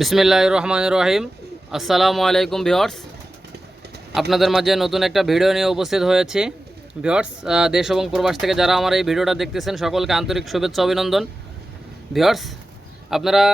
বিসমিল্লাহ রহমান রহিম আসসালামু আলাইকুম ভিওর্স আপনাদের মাঝে নতুন একটা ভিডিও নিয়ে উপস্থিত হয়েছি। ভিওর্স দেশ এবং প্রবাস থেকে যারা আমার এই ভিডিওটা দেখতেছেন, সকলকে আন্তরিক শুভেচ্ছা, অভিনন্দন। ভিওর্স আপনারা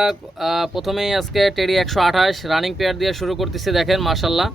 প্রথমেই আজকে টেডি একশো আঠাশ রানিং পেয়ার দিয়ে শুরু করতেছি, দেখেন মার্শাল্লাহ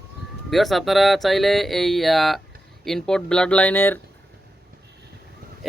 ভিওর্স আপনারা চাইলে এই ইনপোর্ট ব্লাড লাইনের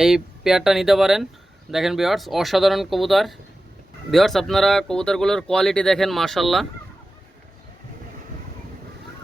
এই পেয়ারটা নিতে পারেন। দেখেন বিয়ার্স অসাধারণ কবুতর। বিয়ার্স আপনারা কবুতরগুলোর কোয়ালিটি দেখেন মাশাল্লাহ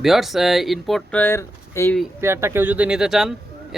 বিয়ার্স ইনপোর্টের এই পেয়ারটা কেউ যদি নিতে চান,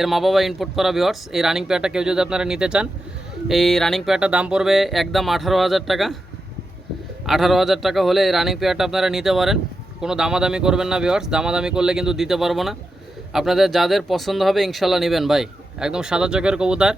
এর মা বাবা ইনপোর্ট করা বিয়ার্স এই রানিং পেয়ারটা কেউ যদি আপনারা নিতে চান, এই রানিং পেয়ারটার দাম পড়বে একদম আঠারো হাজার টাকা। আঠারো হাজার টাকা হলে এই রানিং পেয়ারটা আপনারা নিতে পারেন। কোনো দামাদামি করবেন না বিয়ার্স দামাদামি করলে কিন্তু দিতে পারব না। আপনাদের যাদের পছন্দ হবে ইনশাল্লাহ নেবেন ভাই। একদম সাদা চোখের কবুতর।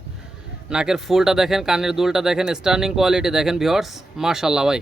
নাকের ফুলটা দেখেন, কানের দুলটা দেখেন স্টার্নিং কোয়ালিটি দেখেন ভিওর্স মার্শাল্লাহ ভাই।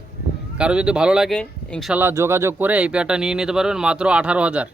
কারও যদি ভালো লাগে ইনশাল্লাহ যোগাযোগ করে এই পেয়ারটা নিয়ে নিতে পারবেন মাত্র আঠারো হাজার।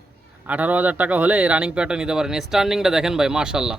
আঠারো হাজার টাকা হলে এই রানিং পেয়ারটা নিতে পারেন। স্টার্নিংটা দেখেন ভাই মার্শাল্লাহ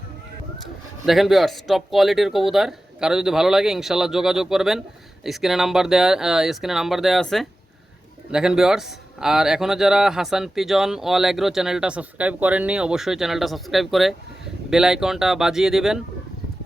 দেখেন ভিওর্স টপ কোয়ালিটির কবুতার। কারও যদি ভালো লাগে ইনশাল্লাহ যোগাযোগ করবেন। স্ক্রিনে নাম্বার দেওয়া স্ক্রিনে নাম্বার দেওয়া আছে। দেখেন ভিওর্স আর এখনও যারা হাসান পিজন অল অ্যাগ্রো চ্যানেলটা সাবস্ক্রাইব করেননি, অবশ্যই চ্যানেলটা সাবস্ক্রাইব করে বেল আইকনটা বাজিয়ে দিবেন।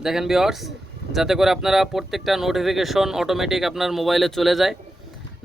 দেখেন ভিওর্স যাতে করে আপনারা প্রত্যেকটা নোটিফিকেশন অটোমেটিক আপনার মোবাইলে চলে যায়।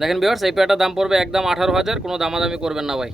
দেখেন ভিওর্স এই পেয়ারটার দাম পড়বে একদম আঠারো হাজার, কোনো দামাদামি করবেন না ভাই।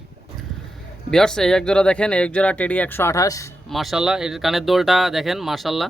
ভিওর্স এই এক জোড়া দেখেন এক জোড়া টেডি একশো আঠাশ মার্শাল্লাহ এর কানের দোলটা দেখেন মার্শাল্লাহ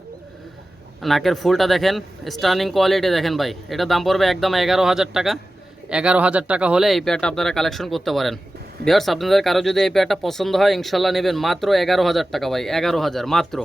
নাকের ফুলটা দেখেন স্টার্নিং কোয়ালিটি দেখেন ভাই। এটার দাম পড়বে একদম এগারো হাজার টাকা। এগারো হাজার টাকা হলে এই পেয়ারটা আপনারা কালেকশন করতে পারেন। ভিওর্স আপনাদের কারও যদি এই পেয়ারটা পছন্দ হয় ইনশাল্লাহ নেবেন। মাত্র এগারো হাজার টাকা ভাই, এগারো হাজার, মাত্র।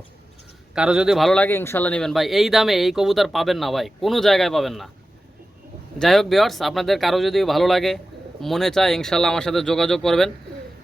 কারও যদি ভালো লাগে, ইনশাল্লাহ নেবেন। ভাই, এই দামে এই কবুতর পাবেন না, ভাই। কোনো জায়গায় পাবেন না। যাই হোক বিয়ার্স আপনাদের কারও যদি ভালো লাগে, মনে চায়, ইনশাল্লাহ আমার সাথে যোগাযোগ করবেন।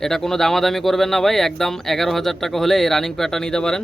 এটা কোনো দামাদামি করবেন না, ভাই। একদম এগারো হাজার টাকা হলে এই রানিং প্যাডটা নিতে পারেন।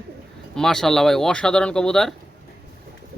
মার্শাল্লাহ ভাই, অসাধারণ কবুতর।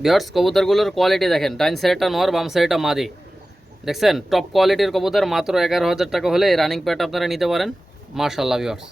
বিয়ার্স কবুতরগুলোর কোয়ালিটি দেখেন। ডাইন সাইডটা নর, বাম সাইডটা মাদি। দেখছেন? টপ কোয়ালিটির কবুতর মাত্র এগারো হাজার টাকা হলে এই রানিং প্যাড আপনারা নিতে পারেন। মাশাল্লাহ বিয়ার্স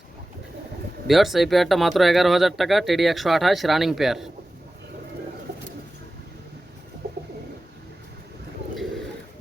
বিয়ার্স এই পেয়ারটা মাত্র এগারো হাজার টাকা টেডি একশো আঠাশ রানিং পেয়ার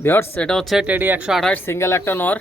বিয়ার্স এটা হচ্ছে টেডি একশো আঠাশ সিঙ্গেল একটা নর।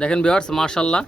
দেখেন বিয়ার্স মার্শাল্লাহ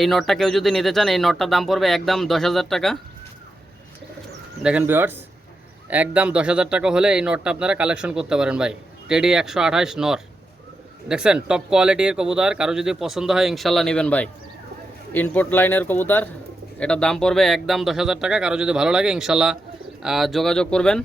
এই নটটা কেউ যদি নিতে চান, এই নটটার দাম পড়বে একদম দশ হাজার টাকা। দেখেন বিয়ার্স একদম দশ হাজার টাকা হলে এই নটটা আপনারা কালেকশন করতে পারেন ভাই। টেডি একশো আঠাশ নর। দেখছেন টপ কোয়ালিটির কবুতর, কারও যদি পছন্দ হয় ইনশাল্লাহ নেবেন ভাই। ইনপোর্ট লাইনের কবুতর। এটার দাম পড়বে একদম দশ হাজার টাকা। কারও যদি ভালো লাগে, ইনশাল্লাহ যোগাযোগ করবেন।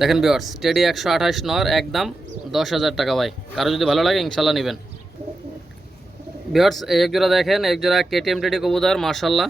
দেখেন বিয়ার্স টেডি একশো আঠাশ নর, একদম দশ হাজার টাকা ভাই। কারও যদি ভালো লাগে, ইনশাল্লাহ নেবেন। বিয়ার্স এই এক জোড়া দেখেন এক জোড়া কেটিএম টেডি কবুতর মার্শাল্লাহ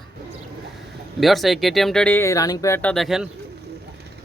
বিয়ার্স এই কেটিএম টেডি এই রানিং পেয়ারটা দেখেন।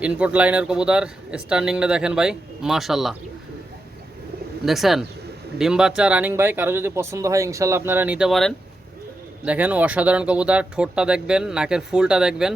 ইনপোর্ট লাইনের কবুতর স্ট্যান্ডিংটা দেখেন ভাই মার্শাল্লাহ দেখছেন? ডিম বাচ্চা রানিং ভাই কারও যদি পছন্দ হয়, ইনশাল্লাহ আপনারা নিতে পারেন। দেখেন, অসাধারণ কবুতর, ঠোঁটটা দেখবেন, নাকের ফুলটা দেখবেন,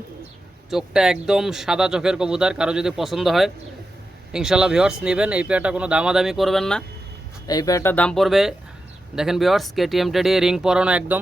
চোখটা একদম সাদা চোখের কবুতর, কারও যদি পছন্দ হয়, ইনশাল্লাহ ভিওর্স নেবেন। এই পেয়ারটা কোনো দামাদামি করবেন না। এই পেয়ারটার দাম পড়বে, দেখেন ভিওর্স কেটিএম টেডি রিং পরানো একদম।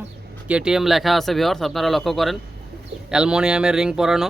কেটিএম লেখা আছে ভিওর্স আপনারা লক্ষ্য করেন। অ্যালমোনিয়ামের রিং পরানো।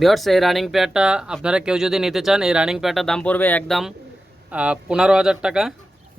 ভিওর্স এই রানিং পেয়ারটা আপনারা কেউ যদি নিতে চান, এই রানিং পেয়ারটার দাম পড়বে একদম পনেরো হাজার টাকা।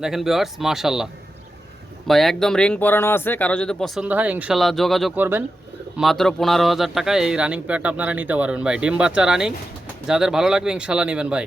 দেখেন বিওয়ার্স মার্শাল্লাহ ভাই, একদম রিং পরানো আছে, কারও যদি পছন্দ হয় ইনশাল্লাহ যোগাযোগ করবেন। মাত্র পনেরো হাজার টাকা, এই রানিং পেয়ারটা আপনারা নিতে পারবেন, ভাই। ডিম বাচ্চা রানিং যাদের ভালো লাগবে ইনশাল্লাহ নেবেন, ভাই।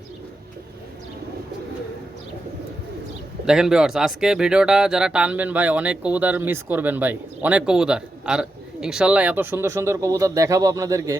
দেখেন বিওয়ার্স আজকে ভিডিওটা যারা টানবেন, ভাই, অনেক কবুতর মিস করবেন, ভাই। অনেক কবুতর। আর ইনশাল্লাহ এত সুন্দর সুন্দর কবুতর দেখাবো আপনাদেরকে।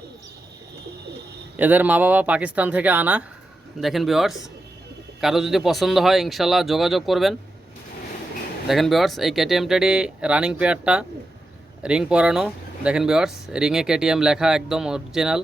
এদের মা বাবা পাকিস্তান থেকে আনা। দেখেন ভিওয়ার্স কারও যদি পছন্দ হয় ইনশাল্লাহ যোগাযোগ করবেন। দেখেন বিওয়ার্স এই কেটিএম টেডি রানিং পেয়ারটা রিং পরানো। দেখেন বিয়ার্স রিংয়ে কেটিএম লেখা একদম অরিজিনাল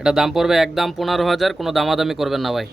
এটা দাম পড়বে একদম পনেরো হাজার, কোনো দামাদামি করবেন না ভাই।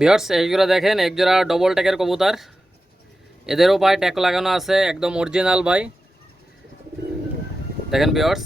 বিয়ার্স এইগুলো দেখেন, একজোড়া ডবল ট্যাকের কবুতর। এদেরও পায়ে ট্যাক লাগানো আছে, একদম অরিজিনাল ভাই। দেখেন বিয়ার্স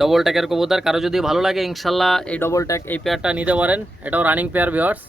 ডবল ট্যাকের কবুতর। কারও যদি ভালো লাগে, ইনশাল্লাহ এই ডবল ট্যাক এই পেয়ারটা নিতে পারেন। এটাও রানিং পেয়ার ভিওর্স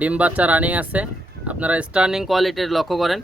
ডিম বাচ্চা রানিং আছে। আপনারা স্টার্নিং কোয়ালিটির লক্ষ্য করেন।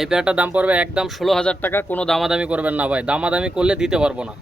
এই পেয়ারটার দাম পড়বে একদম ষোলো হাজার টাকা। কোনো দামাদামি করবেন না ভাই। দামাদামি করলে দিতে পারব না।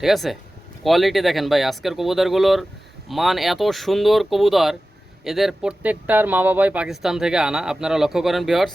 ঠিক আছে? কোয়ালিটি দেখেন ভাই, আজকের কবুতরগুলোর মান এত সুন্দর কবুতর। এদের প্রত্যেকটার মা বাবাই পাকিস্তান থেকে আনা। আপনারা লক্ষ্য করেন ভিওয়ার্স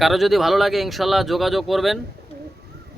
কারও যদি ভালো লাগে, ইনশাল্লাহ যোগাযোগ করবেন।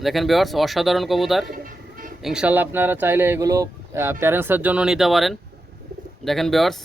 দেখেন বিয়ার্স অসাধারণ কবুতর। ইনশাল্লাহ আপনারা চাইলে এগুলো প্যারেন্টসের জন্য নিতে পারেন। দেখেন বিয়ার্স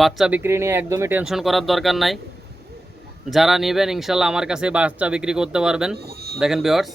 বাচ্চা বিক্রি নিয়ে একদমই টেনশন করার দরকার নাই। যারা নেবেন ইনশাল্লাহ আমার কাছে বাচ্চা বিক্রি করতে পারবেন। দেখেন বিয়ার্স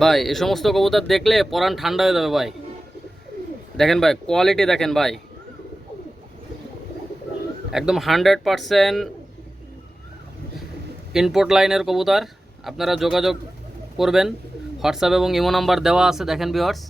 ভাই, এই সমস্ত কবুতর দেখলে পরান ঠান্ডা হয়ে যাবে ভাই। দেখেন ভাই কোয়ালিটি দেখেন ভাই। একদম হান্ড্রেড পারসেন্ট ইনপোর্ট লাইনের কবুতর। আপনারা যোগাযোগ করবেন। হোয়াটসঅ্যাপ এবং ইমো নাম্বার দেওয়া আছে, দেখেন বিয়ার্স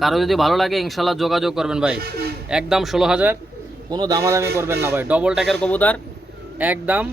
কারও যদি ভালো লাগে ইনশাল্লাহ যোগাযোগ করবেন ভাই। একদম ষোলো হাজার, কোনো দামাদামি করবেন না ভাই। ডবল ট্যাকের কবুতর, একদম,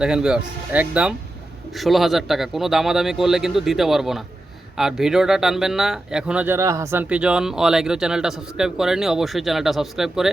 দেখেন বিয়ার্স একদম ষোলো হাজার টাকা। কোনো দামাদামি করলে কিন্তু দিতে পারব না। আর ভিডিওটা টানবেন না এখনও যারা হাসান পিজন অল অ্যাগ্রো চ্যানেলটা সাবস্ক্রাইব করেননি, অবশ্যই চ্যানেলটা সাবস্ক্রাইব করে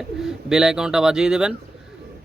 বেল আইকনটা বাজিয়ে দেবেন।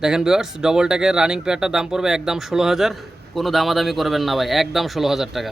দেখেন বিয়ার্স ডবল ট্যাকের রানিং পেয়ারটার দাম পড়বে একদম ষোলো হাজার। কোনো দামাদামি করবেন না ভাই, একদম ষোলো হাজার টাকা।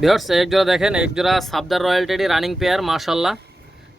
বিয়ার্স এক জোড়া দেখেন, এক জোড়া সাবদার রয়্যাল টেডি রানিং পেয়ার মার্শাল্লাহ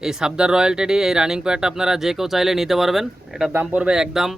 এই সাবদার রয়্যাল টেডি, এই রানিং পেয়ারটা আপনারা যে কেউ চাইলে নিতে পারবেন। এটার দাম পড়বে একদম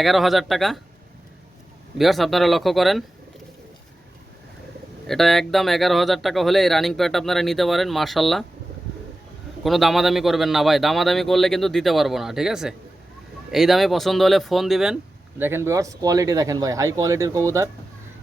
এগারো হাজার টাকা। বিয়ার্স আপনারা লক্ষ্য করেন, এটা একদম এগারো হাজার টাকা হলে এই রানিং পেয়ারটা আপনারা নিতে পারেন মার্শাল্লাহ কোনো দামাদামি করবেন না ভাই, দামাদামি করলে কিন্তু দিতে পারব না, ঠিক আছে? এই দামে পছন্দ হলে ফোন দিবেন দেখেন বিয়ার্স কোয়ালিটি দেখেন ভাই হাই কোয়ালিটির কবুতর।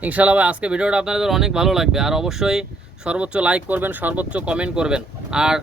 ইনশাল্লাহ ভাই, আজকে ভিডিওটা আপনাদের অনেক ভালো লাগবে। আর অবশ্যই সর্বোচ্চ লাইক করবেন, সর্বোচ্চ কমেন্ট করবেন। আর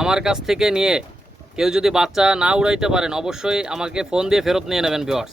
আমার কাছ থেকে নিয়ে কেউ যদি বাচ্চা না উড়াইতে পারেন, অবশ্যই আমাকে ফোন দিয়ে ফেরত নিয়ে নেবেন বিয়ার্স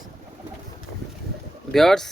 বিয়ার্স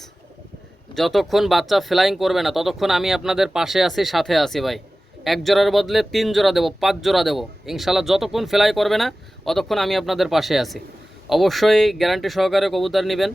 যতক্ষণ বাচ্চা ফ্লাইং করবে না, ততক্ষণ আমি আপনাদের পাশে আছি, সাথে আছি ভাই। এক জোড়ার বদলে তিন জোড়া দেবো, পাঁচ জোড়া দেবো। ইনশাল্লাহ যতক্ষণ ফ্লাই করবে না, ততক্ষণ আমি আপনাদের পাশে আছি। অবশ্যই গ্যারান্টি সহকারে কবুতর নেবেন।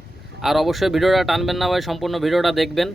আর অবশ্যই ভিডিওটা টানবেন না ভাই, সম্পূর্ণ ভিডিওটা দেখবেন।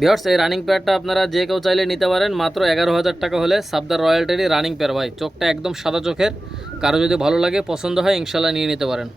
বিহার্স এই রানিং পেয়ারটা আপনারা যে কেউ চাইলে নিতে পারেন, মাত্র এগারো হাজার টাকা হলে সাবদার রয়্যালটেরই রানিং পেয়ার ভাই। চোখটা একদম সাদা চোখের, কারও যদি ভালো লাগে, পছন্দ হয় ইনশাল্লাহ নিয়ে নিতে পারেন।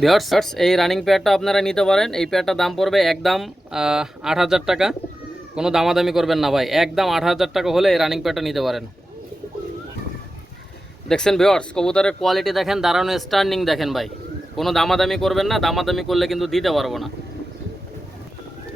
বিহার্স এই রানিং পেয়ারটা আপনারা নিতে পারেন। এই পেয়ারটার দাম পড়বে একদম আট হাজার টাকা। কোনো দামাদামি করবেন না ভাই, একদম আট হাজার টাকা হলে এই রানিং পেয়ারটা নিতে পারেন। দেখছেন ভিওর্স কবুতরের কোয়ালিটি দেখেন, দাঁড়ানো স্ট্যান্ডিং দেখেন ভাই। কোনো দামাদামি করবেন না, দামাদামি করলে কিন্তু দিতে পারব না।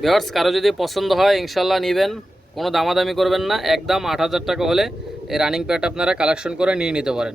ভিওর্স কারও যদি পছন্দ হয় ইনশাল্লাহ নেবেন। কোনো দামাদামি করবেন না, একদম আট হাজার টাকা হলে এই রানিং প্যাড আপনারা কালেকশন করে নিয়ে নিতে পারেন।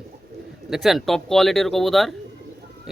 দেখছেন টপ কোয়ালিটির কবুতর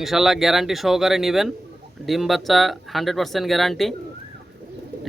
ইনশাল্লাহ গ্যারান্টি সহকারে নেবেন। ডিম বাচ্চা হান্ড্রেড পার্সেন্ট গ্যারান্টি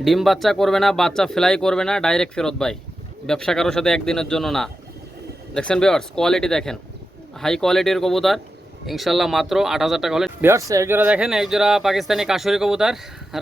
ডিম বাচ্চা করবে না, বাচ্চা ফ্লাই করবে না ডাইরেক্ট ফেরত ভাই। ব্যবসা কারোর সাথে একদিনের জন্য না। দেখছেন বিয়ার্স কোয়ালিটি দেখেন। হাই কোয়ালিটির কবুতর ইনশাল্লাহ মাত্র আট হাজার টাকা হলে। বিয়ার্স এক জোড়া দেখেন, এক জোড়া পাকিস্তানি কাশুরি কবুতর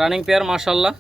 রানিং পেয়ার মার্শাল্লাহ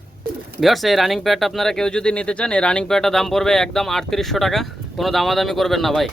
বিয়ার্স এই রানিং পেয়ারটা আপনারা কেউ যদি নিতে চান, এই রানিং পেয়ারটা দাম পড়বে একদম আটত্রিশশো টাকা। কোনো দামাদামি করবেন না ভাই।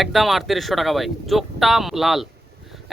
একদম আটত্রিশশো টাকা ভাই। চোখটা লাল,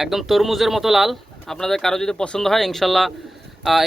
একদম তরমুজের মতো লাল। আপনাদের কারও যদি পছন্দ হয় ইনশাল্লাহ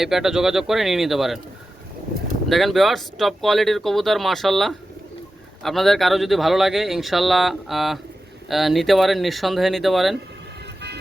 এই পেয়ারটা যোগাযোগ করে নিয়ে নিতে পারেন। দেখেন বিয়ার্স টপ কোয়ালিটির কবুতর মার্শাল্লাহ আপনাদের কারও যদি ভালো লাগে, ইনশাল্লাহ নিতে পারেন, নিঃসন্দেহে নিতে পারেন।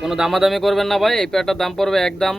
কোনো দামাদামি করবেন না ভাই, এই পেয়ারটার দাম পড়বে একদম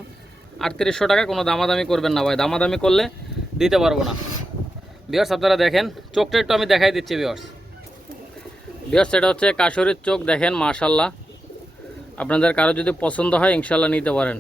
আটত্রিশশো টাকা, কোনো দামাদামি করবেন না ভাই। দামাদামি করলে দিতে পারব না। বিয়ার্স আপনারা দেখেন, চোখটা একটু আমি দেখাই দিচ্ছি বিয়ার্স বিয়ার্স এটা হচ্ছে কাশরির চোখ, দেখেন, মাশাল্লাহ। আপনাদের কারও যদি পছন্দ হয়, ইনশাল্লাহ নিতে পারেন।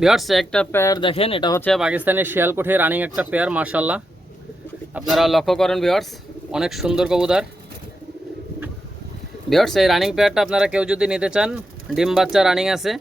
বিয়ার্স একটা পেয়ার দেখেন, এটা হচ্ছে পাকিস্তানের শিয়ালকোঠে রানিং একটা পেয়ার মার্শাল্লাহ আপনারা লক্ষ্য করেন বিয়ার্স অনেক সুন্দর কবুতর। বিয়ার্স এই রানিং পেয়ারটা আপনারা কেউ যদি নিতে চান, ডিম বাচ্চা রানিং আছে,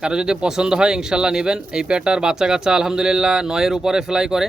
কারও যদি পছন্দ হয়, ইনশাল্লাহ নেবেন। এই পেয়ারটার বাচ্চা কাচ্চা আলহামদুলিল্লাহ নয়ের উপরে ফ্লাই করে।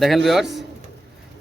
দেখেন বিয়ার্স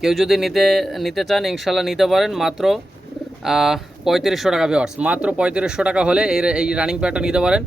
কেউ যদি নিতে নিতে চান, ইনশাল্লাহ নিতে পারেন। মাত্র পঁয়ত্রিশশো টাকা বিয়ার্স মাত্র পঁয়ত্রিশশো টাকা হলে এই এই রানিং পেয়ারটা নিতে পারেন।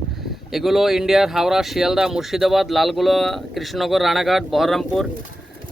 এগুলো ইন্ডিয়ার হাওড়া, শিয়ালদা, মুর্শিদাবাদ, লালগোলা, কৃষ্ণনগর, রানাঘাট, বহরমপুর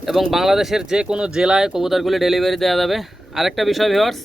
এবং বাংলাদেশের যে কোনো জেলায় কবুতরগুলি ডেলিভারি দেওয়া যাবে। আরেকটা বিষয় ভিওয়ার্স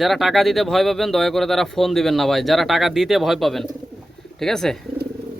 যারা টাকা দিতে ভয় পাবেন, দয়া করে তারা ফোন দিবেন না ভাই। যারা টাকা দিতে ভয় পাবেন, ঠিক আছে?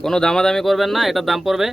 কোনো দামাদামি করবেন না, এটার দাম পড়বে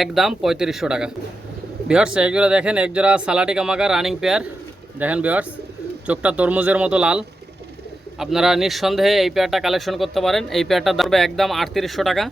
এক দাম পঁয়ত্রিশশো টাকা। ভিওয়ার্স একজোড়া দেখেন, একজোড়া সালাটি কামাকা রানিং পেয়ার দেখেন ভিওয়ার্স চোখটা তরমুজের মতো লাল। আপনারা নিঃসন্দেহে এই পেয়ারটা কালেকশন করতে পারেন। এই পেয়ারটা দাঁড়বে একদম আটত্রিশশো টাকা।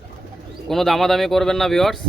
কোনো দামাদামি করবেন না ভিওয়ার্স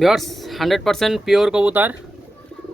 ভিওয়ার্স হান্ড্রেড পিওর কবুতর।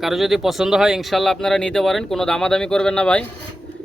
কারও যদি পছন্দ হয় ইনশাল্লাহ আপনারা নিতে পারেন। কোনো দামাদামি করবেন না ভাই।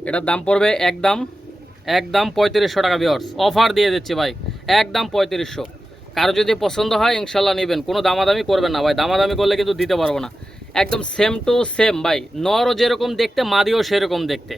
এটার দাম পড়বে একদম একদম পঁয়ত্রিশশো টাকা বিয়ার্স অফার দিয়ে দিচ্ছি ভাই একদম পঁয়ত্রিশশো। কারও যদি পছন্দ হয় ইনশাল্লাহ নেবেন। কোনো দামাদামি করবেন না ভাই, দামাদামি করলে কিন্তু দিতে পারব না। একদম সেম টু সেম ভাই, নরও যেরকম দেখতে, মাদিও সেরকম দেখতে।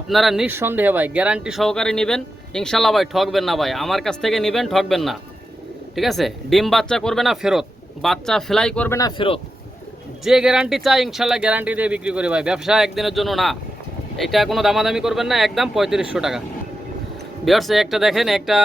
আপনারা নিঃসন্দেহে ভাই গ্যারান্টি সহকারে নেবেন। ইনশাল্লাহ ভাই, ঠকবেন না ভাই। আমার কাছ থেকে নেবেন, ঠকবেন না। ঠিক আছে? ডিম বাচ্চা করবে না, ফেরত। বাচ্চা ফ্লাই করবে না, ফেরত। যে গ্যারান্টি চাই, ইনশাল্লাহ গ্যারান্টি দিয়ে বিক্রি করি ভাই। ব্যবসা একদিনের জন্য না। এটা কোনো দামাদামি করবেন না, একদম পঁয়ত্রিশশো টাকা। বিয়ার্স একটা দেখেন, একটা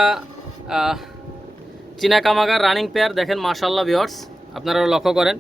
চীনা কামাগার রানিং পেয়ার দেখেন মাশাল্লাহ বিয়ার্স আপনারা লক্ষ্য করেন।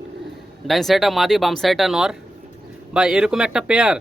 ডাইন সাইডটা মাদি, বাম সাইডটা নর। ভাই, এরকম একটা পেয়ার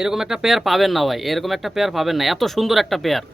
এরকম একটা পেয়ার পাবেন না ভাই, এরকম একটা পেয়ার পাবেন না। এত সুন্দর একটা পেয়ার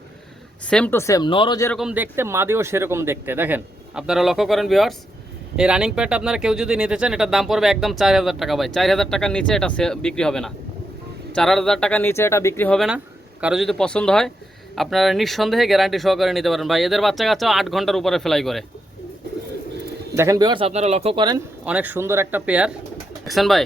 সেম টু সেম নরও যেরকম দেখতে, মাদিও সেরকম দেখতে। দেখেন, আপনারা লক্ষ্য করেন ভিওয়ার্স এই রানিং প্যাডটা আপনারা কেউ যদি নিতে চান, এটার দাম পড়বে একদম চার হাজার টাকা ভাই। চার হাজার টাকার নিচে এটা বিক্রি হবে না। চার হাজার টাকার নিচে এটা বিক্রি হবে না। কারও যদি পছন্দ হয়, আপনারা নিঃসন্দেহে গ্যারান্টি সহকারে নিতে পারেন। ভাই, এদের বাচ্চা কাচ্চা আট ঘণ্টার উপরে ফ্লাই করে। দেখেন ভিওয়ার্স আপনারা লক্ষ্য করেন, অনেক সুন্দর একটা পেয়ার দেখছেন ভাই?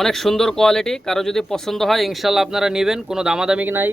অনেক সুন্দর কোয়ালিটি কারও যদি পছন্দ হয়, ইনশাল্লাহ আপনারা নেবেন, কোনো দামাদামি নাই।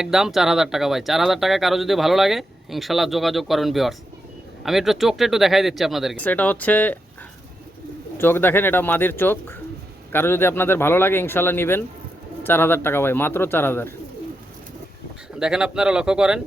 একদম চার হাজার টাকা ভাই। চার হাজার টাকা কারও যদি ভালো লাগে, ইনশাল্লাহ যোগাযোগ করবেন ভিওয়ার্স আমি একটু চোখটা একটু দেখাই দিচ্ছি আপনাদেরকে। সেটা হচ্ছে, চোখ দেখেন, এটা মাদির চোখ। কারও যদি আপনাদের ভালো লাগে, ইনশাল্লাহ নেবেন। চার হাজার টাকা ভাই, মাত্র চার হাজার। দেখেন আপনারা লক্ষ্য করেন,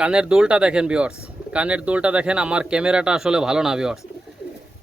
কানের দুলটা দেখেন ভিওয়ার্স কানের দুলটা দেখেন, আমার ক্যামেরাটা আসলে ভালো না ভিওয়ার্স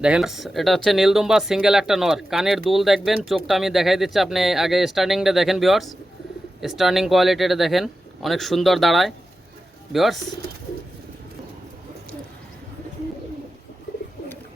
দেখেন, এটা হচ্ছে নীলদুম্বা সিঙ্গেল একটা নর। কানের দুল দেখবেন, চোখটা আমি দেখাই দিচ্ছি, আপনি আগে স্টার্নিংটা দেখেন ভিওয়ার্স স্টার্নিং কোয়ালিটিটা দেখেন, অনেক সুন্দর দাঁড়ায়। ভিওয়ার্স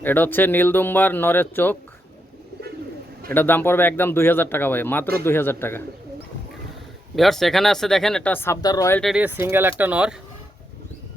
এটা হচ্ছে নীলদুম্বার নরের চোখ। এটার দাম পড়বে একদম দুই হাজার টাকা ভাই, মাত্র দুই হাজার টাকা। ভিওয়ার্স এখানে আছে দেখেন, এটা সাবদার রয়্যাল টেডি, সিঙ্গেল একটা নর।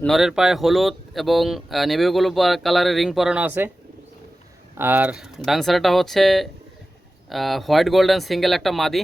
নরের পায়ে হলুদ এবং নেভিগুলো কালারের রিং পরানো আছে। আর ডান্সারটা হচ্ছে হোয়াইট গোল্ডেন সিঙ্গেল একটা মাদি।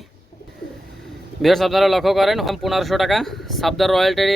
ভিউয়ার্স, আপনারা লক্ষ্য করেন পনেরোশো টাকা। সাবদার রয়্যালটির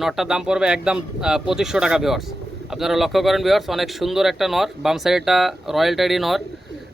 নটটার দাম পড়বে একদম পঁচিশশো টাকা, ভিউয়ার্স। আপনারা লক্ষ্য করেন ভিউয়ার্স অনেক সুন্দর একটা নর। বাম সাইডটা রয়্যালটারি নর,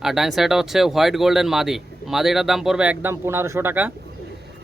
আর ডাইন সাইডটা হচ্ছে হোয়াইট গোল্ডেন মাদি। মাদিটার দাম পড়বে একদম পনেরোশো টাকা,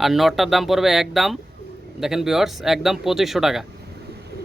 আর নটটার দাম পড়বে একদম, দেখেন ভিউয়ার্স একদম পঁচিশশো টাকা।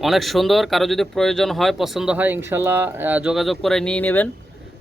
অনেক সুন্দর, কারও যদি প্রয়োজন হয়, পছন্দ হয়, ইনশাল্লাহ যোগাযোগ করে নিয়ে নেবেন।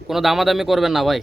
কোনো দামাদামি করবেন না ভাই,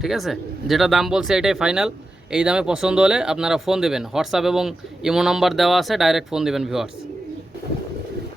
ঠিক আছে? যেটা দাম বলছে এটাই ফাইনাল এই দামে পছন্দ হলে আপনারা ফোন দেবেন। হোয়াটসঅ্যাপ এবং ইমো নাম্বার দেওয়া আছে ডাইরেক্ট ফোন দেবেন ভিওয়ার্স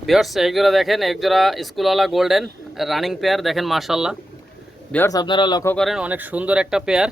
ভিওয়ার্স একজোড়া দেখেন, একজোড়া স্কুলওয়ালা গোল্ডেন রানিং পেয়ার দেখেন মার্শাল্লাহ ভিওয়ার্স আপনারা লক্ষ্য করেন, অনেক সুন্দর একটা পেয়ার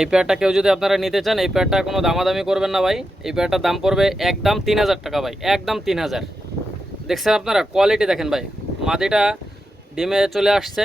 এই পেয়ারটা কেউ যদি আপনারা নিতে চান, এই পেয়ারটা কোনো দামাদামি করবেন না ভাই। এই পেয়ারটার দাম পড়বে একদম তিন হাজার টাকা ভাই, একদম তিন হাজার। দেখছেন আপনারা কোয়ালিটি দেখেন ভাই। মাদিটা ডিমে চলে আসছে।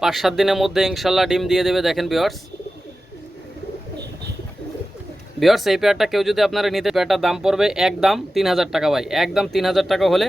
পাঁচ সাত দিনের মধ্যে ইনশাল্লাহ ডিম দিয়ে দেবে, দেখেন বিয়ার্স বিয়ার্স এই পেয়ারটা কেউ যদি আপনারা নিতে পেয়ারটার দাম পড়বে একদম তিন হাজার টাকা ভাই, একদম তিন হাজার টাকা হলে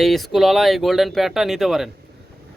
এই স্কুলওয়ালা, এই গোল্ডেন পেয়ারটা নিতে পারেন।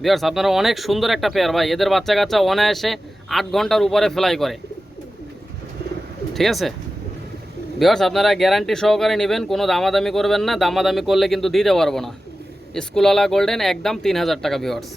বিয়ার্স আপনারা অনেক সুন্দর একটা পেয়ার ভাই, এদের বাচ্চা কাচ্চা অনায়াসে আট ঘণ্টার উপরে ফ্লাই করে। ঠিক আছে? বিয়ার্স আপনারা গ্যারান্টি সহকারে নেবেন, কোনো দামাদামি করবেন না, দামাদামি করলে কিন্তু দিতে পারব না। স্কুলওয়ালা গোল্ডেন একদম তিন হাজার টাকা ভিওয়ার্স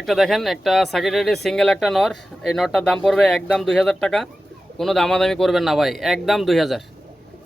একটা দেখেন, একটা সাকিটেডি সিঙ্গেল একটা নর, এই নটটার দাম পড়বে একদম দুই হাজার টাকা। কোনো দামাদামি করবেন না ভাই একদম দুই হাজার।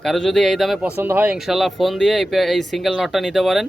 কারও যদি এই দামে পছন্দ হয়, ইনশাল্লাহ ফোন দিয়ে এই এই সিঙ্গেল নটটা নিতে পারেন।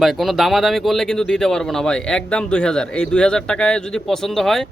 ভাই, কোনো দামাদামি করলে কিন্তু দিতে পারব না ভাই একদম দুই হাজার। এই দুই হাজার টাকায় যদি পছন্দ হয়,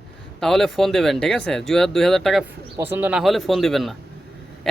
তাহলে ফোন দেবেন, ঠিক আছে? দুই হাজার টাকা পছন্দ না হলে ফোন দেবেন না।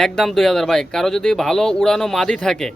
একদম দুই হাজার ভাই, কারও যদি ভালো উড়ানো মাদি থাকে,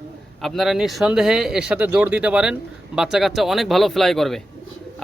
আপনারা নিঃসন্দেহে এর সাথে জোর দিতে পারেন, বাচ্চা কাচ্চা অনেক ভালো ফ্লাই করবে।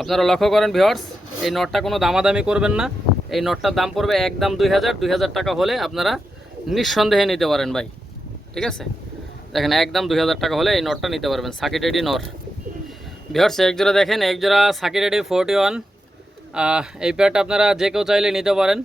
আপনারা লক্ষ্য করেন ভিওয়ার্স এই নটটা কোনো দামাদামি করবেন না। এই নটটার দাম পড়বে একদম দুই হাজার দুই হাজার টাকা হলে আপনারা নিঃসন্দেহে নিতে পারেন ভাই। ঠিক আছে? দেখেন, একদম দুই হাজার টাকা হলে এই নটটা নিতে পারবেন সাকিটেডি নর এক জোড়া দেখেন, এক জোড়া সাকিটেডি ফোরটি ওয়ান। এই পেয়ারটা আপনারা যে কেউ চাইলে নিতে পারেন।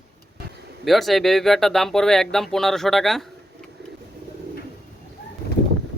ভিওর্স এই বেবি পেয়ারটার দাম পড়বে একদম পনেরোশো টাকা।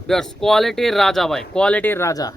ভিওর্স কোয়ালিটির রাজা ভাই কোয়ালিটির রাজা।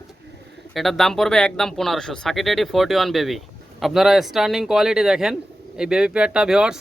এটার দাম পড়বে একদম পনেরোশো। সাকিটেডি ফোরটি ওয়ান বেবি আপনারা স্টার্নিং কোয়ালিটি দেখেন। এই বেবি পেয়ারটা ভিওর্স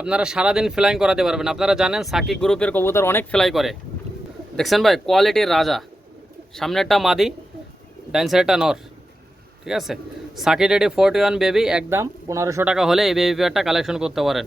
আপনারা সারাদিন ফ্লাইং করাতে পারবেন। আপনারা জানেন সাকিব গ্রুপের কবুতর অনেক ফ্লাই করে। দেখছেন ভাই কোয়ালিটির রাজা। সামনেরটা মাদি, ডাইন সাইডটা নর। ঠিক আছে? সাকি ডেডি ফোরটি ওয়ান বেবি একদম পনেরোশো টাকা হলে এই বেবি পেয়ারটা কালেকশন করতে পারেন।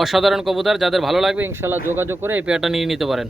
অসাধারণ কবুতর, যাদের ভালো লাগবে ইনশাল্লাহ যোগাযোগ করে এই পেয়ারটা নিয়ে নিতে পারেন।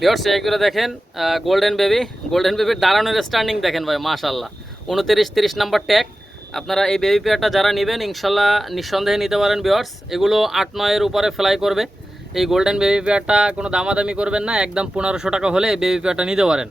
বিয়ার্স এইগুলো দেখেন গোল্ডেন বেবি গোল্ডেন বেবির দাঁড়ানোর স্ট্যান্ডিং দেখেন ভাই মাশাল্লাহ উনতিরিশ, তিরিশ নাম্বার ট্যাগ আপনারা এই বেবি পেয়ারটা যারা নেবেন, ইনশাল্লাহ নিঃসন্দেহে নিতে পারেন বিয়ার্স এগুলো আট নয়ের উপরে ফ্লাই করবে। এই গোল্ডেন বেবি পেয়ারটা কোনো দামাদামি করবেন না, একদম পনেরোশো টাকা হলে এই বেবি পেয়ারটা নিতে পারেন।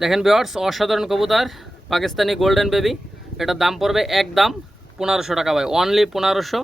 দেখেন বিয়ার্স অসাধারণ কবুতর, পাকিস্তানি গোল্ডেন বেবি এটার দাম পড়বে একদম পনেরোশো টাকা ভাই অনলি পনেরোশো।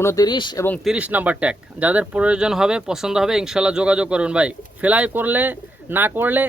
উনতিরিশ এবং তিরিশ নাম্বার ট্যাগ যাদের প্রয়োজন হবে, পছন্দ হবে, ইনশাল্লাহ যোগাযোগ করুন ভাই। ফ্লাই করলে, না করলে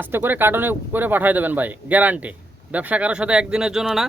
আস্তে করে কার্টনে করে পাঠিয়ে দেবেন ভাই গ্যারান্টি ব্যবসা কারোর সাথে একদিনের জন্য না,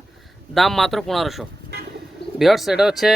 দাম মাত্র পনেরোশো। বিহার্স এটা হচ্ছে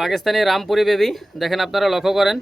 পাকিস্তানি রামপুরি বেবি দেখেন আপনারা লক্ষ্য করেন।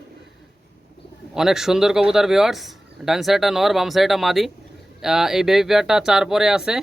অনেক সুন্দর কবুতর বিহার্স ডান সাইডটা নর, বাম সাইডটা মাদি। এই বেবি পেয়ারটা চার পরে আছে।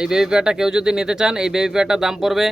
এই বেবি পেয়ারটা কেউ যদি নিতে চান, এই বেবি পেয়ারটার দাম পড়বে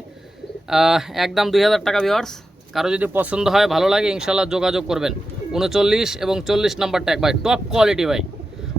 একদম দুই হাজার টাকা ভিওয়ার্স কারও যদি পছন্দ হয়, ভালো লাগে ইনশাল্লাহ যোগাযোগ করবেন। উনচল্লিশ এবং চল্লিশ নাম্বার ট্যাগ ভাই। টপ কোয়ালিটি ভাই।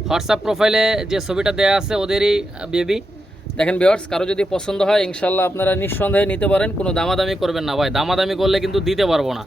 হোয়াটসঅ্যাপ প্রোফাইলে যে ছবিটা দেওয়া আছে, ওদেরই বেবি দেখেন ভিওয়ার্স কারও যদি পছন্দ হয় ইনশাল্লাহ আপনারা নিঃসন্দেহে নিতে পারেন কোনো দামাদামি করবেন না। ভাই দামাদামি করলে কিন্তু দিতে পারব না।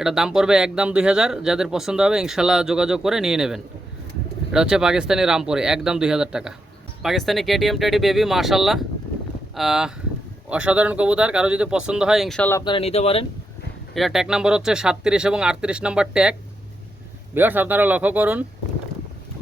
এটা দাম পড়বে একদম দুই হাজার যাদের পছন্দ হবে ইনশাল্লাহ যোগাযোগ করে নিয়ে নেবেন। এটা হচ্ছে পাকিস্তানি রামপুরে একদম দুই হাজার টাকা। পাকিস্তানি কেটিএম টেডি বেবি মাশাল্লাহ আহ, অসাধারণ কবুতর কারও যদি পছন্দ হয় ইনশাল্লাহ আপনারা নিতে পারেন। এটা ট্যাগ নাম্বার হচ্ছে সাতত্রিশ এবং আটত্রিশ নাম্বার ট্যাগ বিয়ার্স আপনারা লক্ষ্য করুন।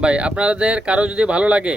ভাই আপনাদের কারও যদি ভালো লাগে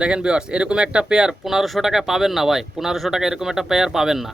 দেখেন বিয়ার্স এরকম একটা পেয়ার পনেরোশো টাকা পাবেন না ভাই। পনেরোশো টাকা এরকম একটা পেয়ার পাবেন না।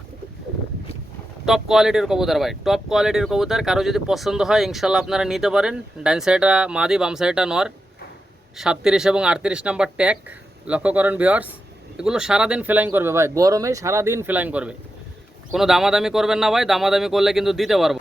টপ কোয়ালিটির কবুতর ভাই টপ কোয়ালিটির কবুতর, কারও যদি পছন্দ হয় ইনশাল্লাহ আপনারা নিতে পারেন। ডাইন সাইডটা মাদি, বাম সাইডটা নর। সাতত্রিশ এবং আটত্রিশ নাম্বার ট্যাক লক্ষ্য করেন ভিওর্স এগুলো সারাদিন ফ্লাইং করবে ভাই, গরমে সারাদিন ফ্লাইং করবে। কোনো দামাদামি করবেন না ভাই, দামাদামি করলে কিন্তু দিতে পারব।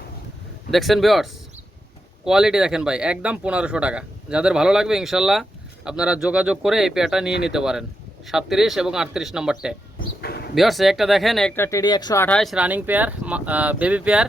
দেখছেন ভিওর্স কোয়ালিটি দেখেন ভাই, একদম পনেরোশো টাকা। যাদের ভালো লাগবে ইনশাল্লাহ আপনারা যোগাযোগ করে এই পেয়ারটা নিয়ে নিতে পারেন। সাতত্রিশ এবং আটত্রিশ নম্বর ট্যাগ। ভিওর্স একটা দেখেন, একটা টেডি একশো আঠাশ running pair baby pair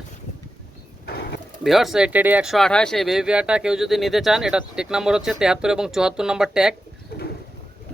viewers এই টেডি একশো আঠাশ, এই বেবি পেয়ারটা কেউ যদি নিতে চান, এটা টেক নম্বর হচ্ছে তেহাত্তর এবং চুয়াত্তর নম্বর ট্যাগ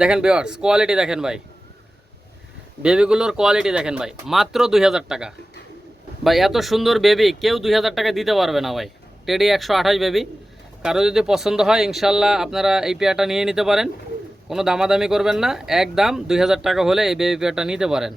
দেখেন ভিওর্স কোয়ালিটি দেখেন ভাই। বেবিগুলোর কোয়ালিটি দেখেন ভাই, মাত্র দুই হাজার টাকা। ভাই, এত সুন্দর বেবি কেউ দুই হাজার টাকা দিতে পারবে না ভাই। টেডি একশো আঠাশ বেবি কারও যদি পছন্দ হয় ইনশাল্লাহ আপনারা এই পেয়ারটা নিয়ে নিতে পারেন। কোনো দামাদামি করবেন না। এক দাম দুই হাজার টাকা হলে এই বেবি পেয়ারটা নিতে পারেন।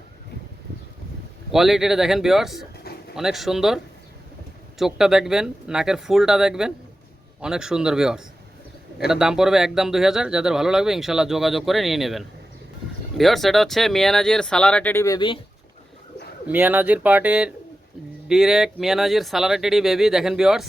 কোয়ালিটিটা দেখেন বিয়ার্স অনেক সুন্দর। চোখটা দেখবেন, নাকের ফুলটা দেখবেন, অনেক সুন্দর বিয়ার্স এটার দাম পড়বে একদম দুই হাজার। যাদের ভালো লাগবে ইনশাল্লাহ যোগাযোগ করে নিয়ে নেবেন। বিয়ার্স এটা হচ্ছে মিয়ানাজির সালারা টেডি বেবি মিয়ানাজির পার্টির ডিরেক্ট মিয়ানাজির সালারা টেডি বেবি দেখেন বিয়ার্স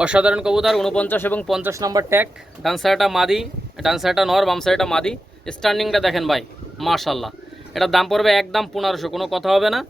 অসাধারণ কবুতর উনপঞ্চাশ এবং পঞ্চাশ নম্বর ট্যাগ। ডান সাইডটা মাদি, ডান সাইডটা নর, বাম সাইডটা মাদি। স্ট্যান্ডিংটা দেখেন ভাই মাশাল্লাহ এটা দাম পড়বে একদম পনেরোশো, কোনো কথা হবে না।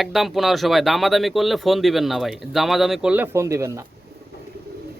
একদম পনেরোশো ভাই, দামাদামি করলে ফোন দিবেন না ভাই, দামাদামি করলে ফোন দিবেন না।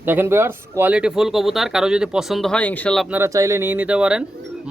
দেখেন বিয়ার্স কোয়ালিটি ফুল কবুতর, কারও যদি পছন্দ হয় ইনশাল্লাহ আপনারা চাইলে নিয়ে নিতে পারেন।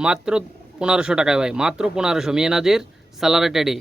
মাত্র পনেরোশো টাকায় ভাই, মাত্র পনেরোশো, মিয়ানাজির সালারে টেডি।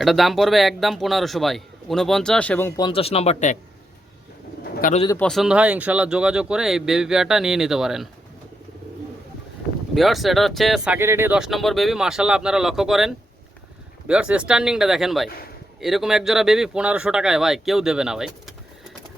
এটার দাম পড়বে একদম পনেরোশো ভাই উনপঞ্চাশ এবং পঞ্চাশ নম্বর ট্যাগ। কারও যদি পছন্দ হয় ইনশাল্লাহ যোগাযোগ করে এই বেবি পেয়ারটা নিয়ে নিতে পারেন। বিয়ার্স এটা হচ্ছে সাকি রেডি দশ নম্বর বেবি মার্শাল্লাহ আপনারা লক্ষ্য করেন। বিয়ার্স স্ট্যান্ডিংটা দেখেন ভাই। এরকম একজোড়া বেবি পনেরোশো টাকায় ভাই, কেউ দেবে না ভাই।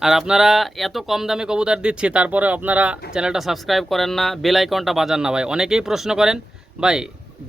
আর আপনারা এত কম দামে কবুতর দিচ্ছি তারপরে আপনারা চ্যানেলটা সাবস্ক্রাইব করেন না বেল আইকনটা বাজান না ভাই। অনেকেই প্রশ্ন করেন, ভাই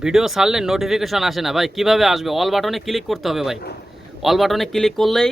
ভিডিও ছাড়লে নোটিফিকেশন আসে না, ভাই, কীভাবে আসবে? অল বাটনে ক্লিক করতে হবে ভাই। অল বাটনে ক্লিক করলেই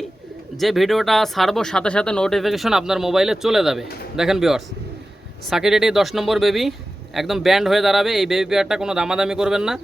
যে ভিডিওটা ছাড়বো সাথে সাথে নোটিফিকেশন আপনার মোবাইলে চলে যাবে। দেখেন বিয়ার্স সাকিরেটি দশ নম্বর বেবি একদম ব্যান্ড হয়ে দাঁড়াবে, এই বেবি পেয়ারটা কোনো দামাদামি করবেন না,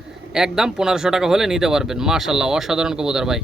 একদম পনেরোশো টাকা হলে নিতে পারবেন। মার্শাল্লাহ অসাধারণ কবুতর ভাই।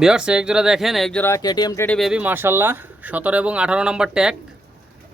বিয়ার্স এক জোড়া দেখেন, এক জোড়া কেটিএম টেডি বেবি মার্শাল্লাহ সতেরো এবং আঠারো নম্বর ট্যাগ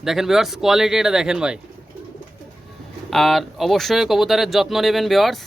দেখেন বিয়ার্স কোয়ালিটি এটা দেখেন ভাই। আর অবশ্যই কবুতরের যত্ন নেবেন বিয়ার্স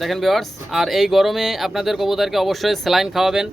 দেখেন বিয়ার্স আর এই গরমে আপনাদের কবুতরকে অবশ্যই স্যালাইন খাওয়াবেন।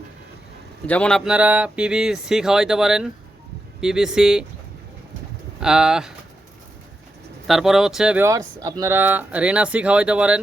যেমন আপনারা পিবিসি খাওয়াইতে পারেন পিবিসি তারপরে হচ্ছে ভিওয়ার্স আপনারা রেনাসি খাওয়াইতে পারেন।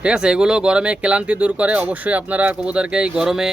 ঠিক আছে, এগুলো গরমে ক্লান্তি দূর করে, অবশ্যই আপনারা কবুতরকে এই গরমে,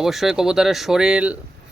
অবশ্যই কবুতরের শরীর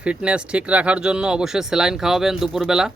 ফিটনেস ঠিক রাখার জন্য অবশ্যই স্যালাইন খাওয়াবেন দুপুরবেলা।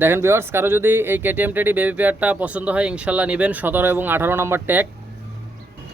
দেখেন বিয়ার্স কারও যদি এই কেটিএম টেডি বেবি পেয়ারটা পছন্দ হয়, ইনশাল্লাহ নেবেন। সতেরো এবং আঠারো নম্বর ট্যাগ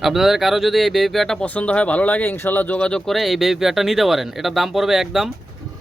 আপনাদের কারও যদি এই বেবি পেয়ারটা পছন্দ হয়, ভালো লাগে, ইনশাল্লাহ যোগাযোগ করে এই বেবি পেয়ারটা নিতে পারেন। এটার দাম পড়বে একদম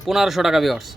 পনেরোশো টাকা বিয়ার্স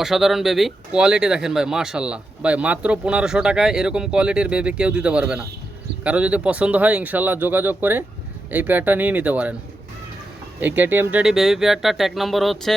অসাধারণ বেবি কোয়ালিটি দেখেন ভাই, মাশাল্লাহ। ভাই, মাত্র পনেরোশো টাকায় এরকম কোয়ালিটির বেবি কেউ দিতে পারবে না। কারও যদি পছন্দ হয়, ইনশাল্লাহ যোগাযোগ করে এই পেয়ারটা নিয়ে নিতে পারেন। এই কেটিএম টেডি বেবি পেয়ারটা ট্যাগ নম্বর হচ্ছে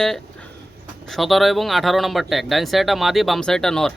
সতেরো এবং আঠারো নম্বর ট্যাগ ডাইন সাইডটা মাদি, বাম সাইডটা নর।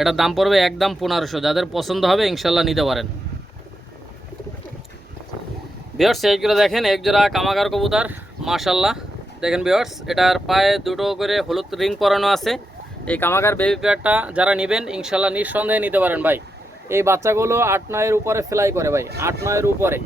এটার দাম পড়বে একদম পনেরোশো। যাদের পছন্দ হবে, ইনশাল্লাহ নিতে পারেন। বিয়ার্স এইগুলো দেখেন এক জোড়া কামাগার কবুতর মাশাল্লাহ দেখেন বিয়ার্স এটার পায়ে দুটো করে হলুদ রিং পরানো আছে। এই কামাগার বেবি পেয়ারটা যারা নেবেন ইনশাল্লাহ নিঃসন্দেহে নিতে পারেন ভাই। এই বাচ্চাগুলো আট নয়ের উপরে ফ্লাই করে ভাই, আট নয়ের উপরে,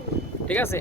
ঠিক আছে?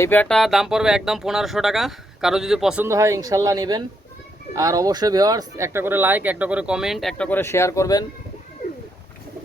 এই পেয়ারটা দাম পড়বে একদম পনেরোশো টাকা। কারও যদি পছন্দ হয় ইনশাল্লাহ নেবেন। আর অবশ্যই ভিওয়ার্স একটা করে লাইক একটা করে কমেন্ট একটা করে শেয়ার করবেন।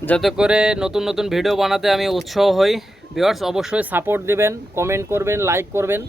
যাতে করে নতুন নতুন ভিডিও বানাতে আমি উৎসাহ হই। ভিওয়ার্স অবশ্যই সাপোর্ট দেবেন কমেন্ট করবেন লাইক করবেন।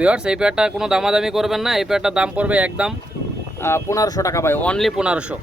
ভিওয়ার্স এই পেয়ারটা কোনো দামাদামি করবেন না, এই পেয়ারটার দাম পড়বে একদম পনেরোশো টাকা পাই অনলি পনেরোশো।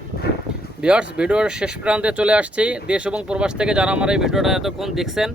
ভিওয়ার্স ভিডিওর শেষ প্রান্তে চলে আসছি। দেশ এবং প্রবাস থেকে যারা আমার এই ভিডিওটা এতক্ষণ দেখছেন,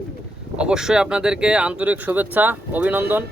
অবশ্যই আপনাদেরকে আন্তরিক শুভেচ্ছা, অভিনন্দন।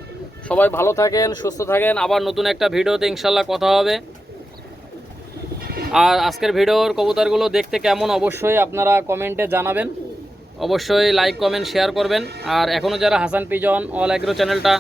সবাই ভালো থাকেন, সুস্থ থাকেন। আবার নতুন একটা ভিডিওতে ইনশাল্লাহ কথা হবে। আর আজকের ভিডিওর কবুতরগুলো দেখতে কেমন, অবশ্যই আপনারা কমেন্টে জানাবেন। অবশ্যই লাইক কমেন্ট শেয়ার করবেন। আর এখনও যারা হাসান পিজন অল অ্যাগ্রো চ্যানেলটা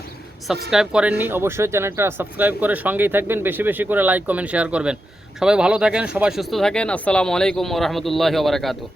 সাবস্ক্রাইব করেননি, অবশ্যই চ্যানেলটা সাবস্ক্রাইব করে সঙ্গেই থাকবেন, বেশি বেশি করে লাইক কমেন্ট শেয়ার করবেন। সবাই ভালো থাকেন, সবাই সুস্থ থাকেন। আসসালামু আলাইকুম রহমতুল্লাহ বারাকাতু